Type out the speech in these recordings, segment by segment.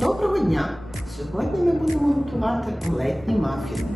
Доброго дня! Сьогодні ми будемо готувати омлетні мафіни.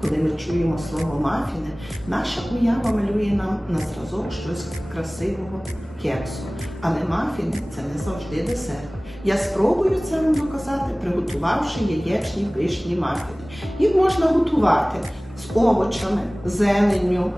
Коли ми чуємо слово мафіни, наша уява малює нам на зразок щось красивого кексу. Але мафіни це не завжди десерт. Я спробую це вам доказати, приготувавши яєчні пишні мафіни. Їх можна готувати з овочами, зеленню,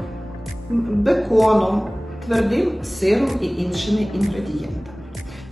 беконом, твердим сиром і іншими інгредієнтами.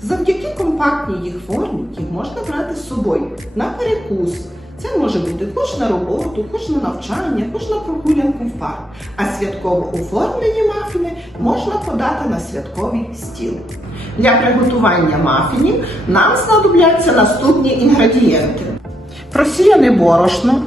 Завдяки компактній їх формі їх можна брати з собою на перекус. Це може бути хоч на роботу, хоч на навчання, хоч на прогулянку в парк. А святково оформлені мафіни можна подати на святковий стіл. Для приготування мафінів нам знадобляться наступні інгредієнти: просіяне борошно,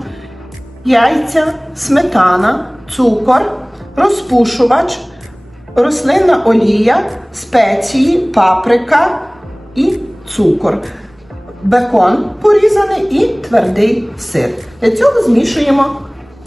яйця, сметана, цукор, розпушувач, рослинна олія, спеції, паприка і цукор. Бекон порізаний і твердий сир. Для цього змішуємо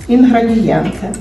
інгредієнти.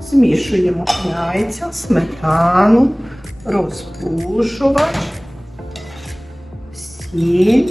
Змішуємо яйця, сметану, розпушувач, і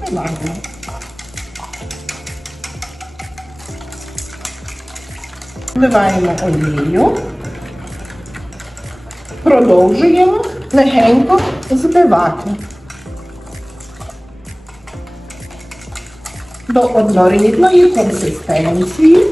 виливаємо. Вливаємо олію, продовжуємо легенько збивати. До однорідної консистенції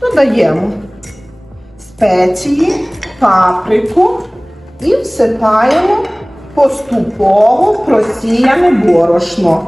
додаємо спеції, паприку і всипаємо поступово просіяне борошно.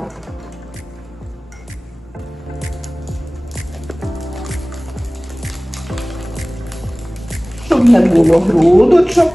Щоб не було грудочок,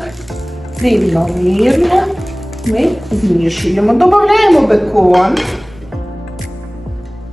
рівномірно ми змішуємо. Додаємо бекон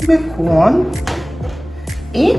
бекон і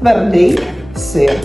твердий сир.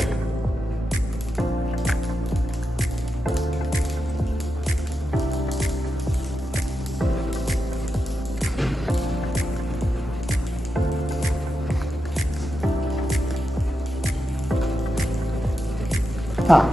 Так,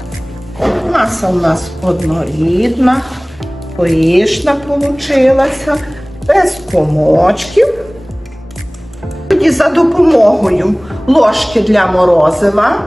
маса у нас однорідна, пишна получилася, без комочків. Тоді за допомогою ложки для морозива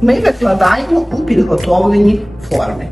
ми викладаємо у підготовлені форми.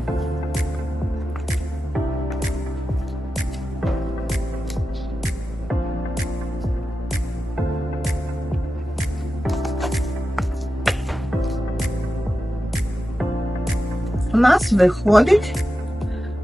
У нас виходить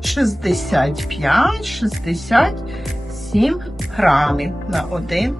65-67 грамів на один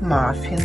мафін.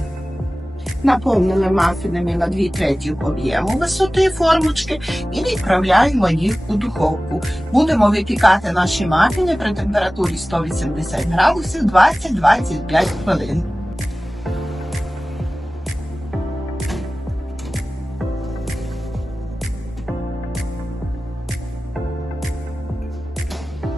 Наповнили мафінами на 2 треті об'єму висоти формочки і відправляємо їх у духовку. Будемо випікати наші мафіни при температурі 180 градусів 20-25 хвилин.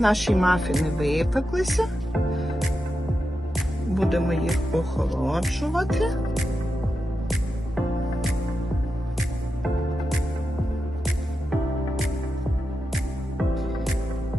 Наші мафіни випеклися. Будемо їх охолоджувати.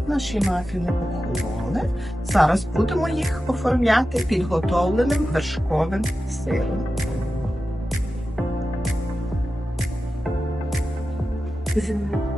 Наші мафіни охололи. Зараз будемо їх оформляти підготовленим вершковим сиром. Так,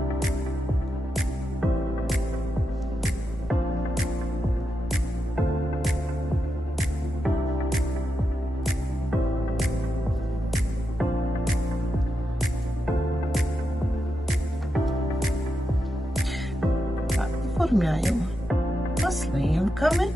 оформляємо маслинками.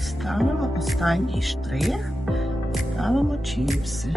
Ставимо останній штрих, ставимо чіпси.